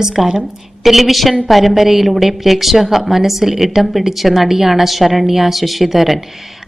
നമസ്കാരം. ടെലിവിഷൻ പരമ്പരയിലൂടെ പ്രേക്ഷക മനസ്സിൽ ഇടം പിടിച്ച നടിയാണ് ശരണ്യ ശശിധരൻ.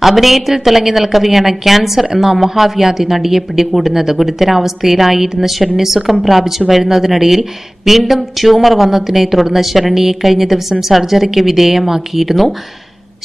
അഭിനയത്തിൽ തിളങ്ങി നിൽക്കവെയാണ് ക്യാൻസർ എന്ന മഹാവ്യാധി നടിയെ പിടികൂടുന്നത്. ഗുരുതരാവസ്ഥയിലായിരുന്ന ശരണ്യ സുഖം പ്രാപിച്ചു വരുന്നതിനിടയിൽ വീണ്ടും ട്യൂമർ വന്നതിനെ തുടർന്ന് ശരണ്യയെ കഴിഞ്ഞ ദിവസം സർജറിക്ക് വിധേയമാക്കിയിരുന്നു.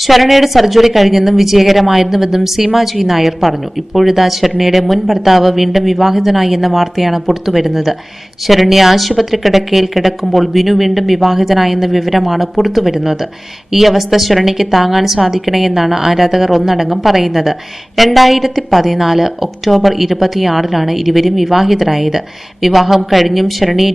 ശരണയുടെ സർജറി കഴിഞ്ഞെന്നും വിജയകരമായിരുന്നുവെന്നും സീമാജി നായർ പറഞ്ഞു. ഇപ്പോഴിതാ ശരണയുടെ മുൻ ഭർത്താവ് വീണ്ടും വിവാഹിതനായി എന്ന വാർത്തയാണ് പുറത്തുവരുന്നത്. ശരണ്യ ആശുപത്രി കിടക്കയിൽ കിടക്കുമ്പോൾ ബിനു വീണ്ടും വിവാഹിതനായെന്ന വിവരമാണ് പുറത്തുവരുന്നത്. ഈ അവസ്ഥ ശരണ്യയ്ക്ക് താങ്ങാൻ സാധിക്കണമെന്നാണ് ആരാധകർ ഒന്നടങ്കം പറയുന്നത്. രണ്ടായിരത്തി പതിനാല് ഒക്ടോബർ ഇരുപത്തിയാറിലാണ് ഇരുവരും വിവാഹിതരായത്. വിവാഹം കഴിഞ്ഞും ശരണ്യെ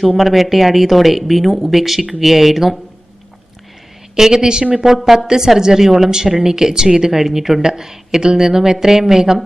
ട്യൂമർ വേട്ടയാടിയതോടെ ബിനു ഉപേക്ഷിക്കുകയായിരുന്നു. ഏകദേശം ഇപ്പോൾ പത്ത് സർജറിയോളം ശരണിക്ക് ചെയ്തു കഴിഞ്ഞിട്ടുണ്ട്. ഇതിൽ നിന്നും എത്രയും വേഗം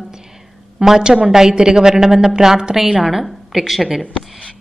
മാറ്റമുണ്ടായി തിരികെ വരണമെന്ന പ്രാർത്ഥനയിലാണ് പ്രേക്ഷകരും.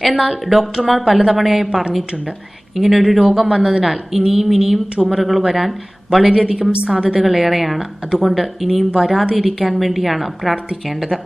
എന്നാൽ ഡോക്ടർമാർ പലതവണയായി പറഞ്ഞിട്ടുണ്ട് ഇങ്ങനൊരു രോഗം വന്നതിനാൽ ഇനിയും ഇനിയും ട്യൂമറുകൾ വരാൻ വളരെയധികം സാധ്യതകളേറെയാണ്. അതുകൊണ്ട് ഇനിയും വരാതെ ഇരിക്കാൻ വേണ്ടിയാണ് പ്രാർത്ഥിക്കേണ്ടത്.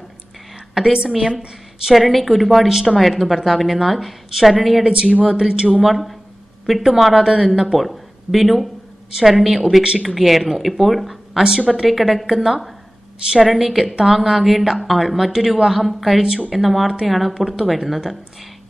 അതേസമയം ശരണിക്ക് ഒരുപാട് ഇഷ്ടമായിരുന്നു ഭർത്താവിന്. എന്നാൽ ശരണിയുടെ ജീവിതത്തിൽ ട്യൂമർ വിട്ടുമാറാതെ നിന്നപ്പോൾ ബിനു ശരണ്യെ ഉപേക്ഷിക്കുകയായിരുന്നു. ഇപ്പോൾ ആശുപത്രി കിടക്കുന്ന ശരണിക്ക് താങ്ങാകേണ്ട ആൾ മറ്റൊരു വിവാഹം കഴിച്ചു എന്ന വാർത്തയാണ് പുറത്തുവരുന്നത്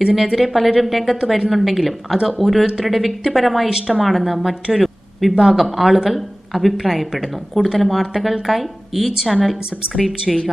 ഇതിനെതിരെ പലരും രംഗത്ത് വരുന്നുണ്ടെങ്കിലും അത് ഓരോരുത്തരുടെ വ്യക്തിപരമായ ഇഷ്ടമാണെന്ന് മറ്റൊരു വിഭാഗം ആളുകൾ അഭിപ്രായപ്പെടുന്നു. കൂടുതൽ വാർത്തകൾക്കായി ഈ ചാനൽ സബ്സ്ക്രൈബ് ചെയ്യുക.